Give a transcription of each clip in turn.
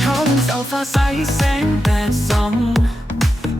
ช่องเสาฟ้าใสแสงแดดส่อง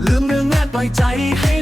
ลืมเรื่องงานปล่อยใจให้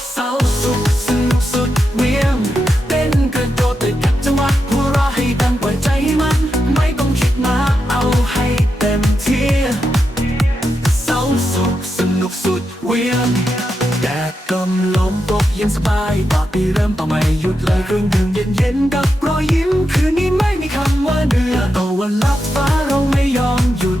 กำลมตกเย็นสบายปาร์ตี้เริ่มต่อไม่หยุดเลยเครื่องดื่มเย็นๆกับรอยยิ้ม คืนนี้ไม่มีคำว่าเหนื่อยตะวันลับฟ้าเราไม่ยอมหยุด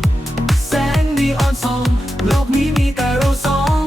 แสงนีออนส่องโลกนี้มีแต่เราสอง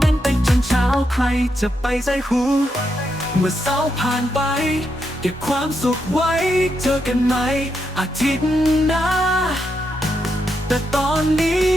เต้นไปจนเช้าใครจะไปใจหูเมื่อเสาร์ผ่านไป เก็บความสุขไว้ เจอกันไหมอาทิตย์หน้า แต่ตอนนี้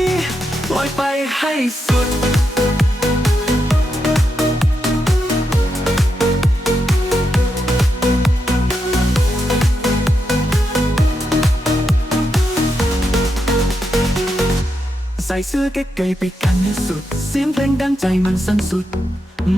ปล่อยไปให้สุด เสื้อเก๋ๆไปกันให้สุด เสียงเพลงดังใจมันสั้นสุด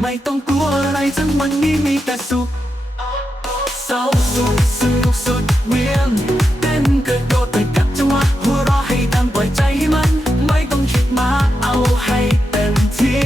ไม่ต้องกลัวอะไรทั้งวันนี้มีแต่สุขเศร้าสุขสนุกสุดเวียนเต้นกระโดดไปกับจังหวะหัวเราะให้ดังปล่อยใจให้มัน ไม่ต้องคิดมากเอาให้เต็มที่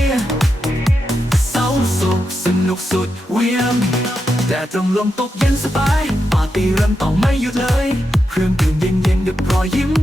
เศร้าสุขสนุกสุดเวียนแดดตรงลมตกเย็นสบายปาร์ตี้เริ่มต้อไม่หยุดเลย เครื่องดื่มเย็นๆกับรอยยิ้ม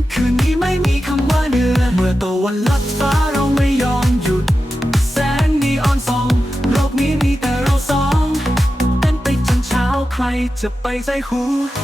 จะไปใจหู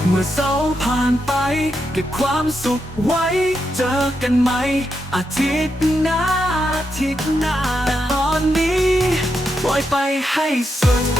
เมื่อเสาร์ผ่านไป เก็บความสุขไว้ เจอกันไหม อาทิตย์หน้าอาทิตย์หน้าแต่ตอนนี้ ปล่อยไปให้สุด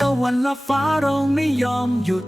ตะวันลับฟ้าเราไม่ยอมหยุด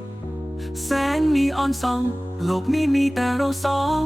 แสงนีออนส่อง โลกนี้มีแต่เราสอง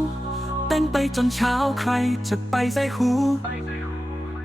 เต้นไปจนเช้าใครจะไปใส่หู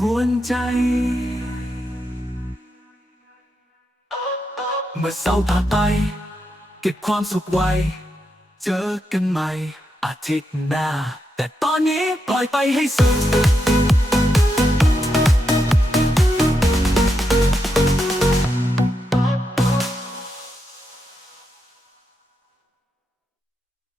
กวนใจ เมื่อเศร้าผ่านไป เก็บความสุขไว้ เจอกันใหม่อาทิตย์หน้า แต่ตอนนี้ปล่อยไปให้สุด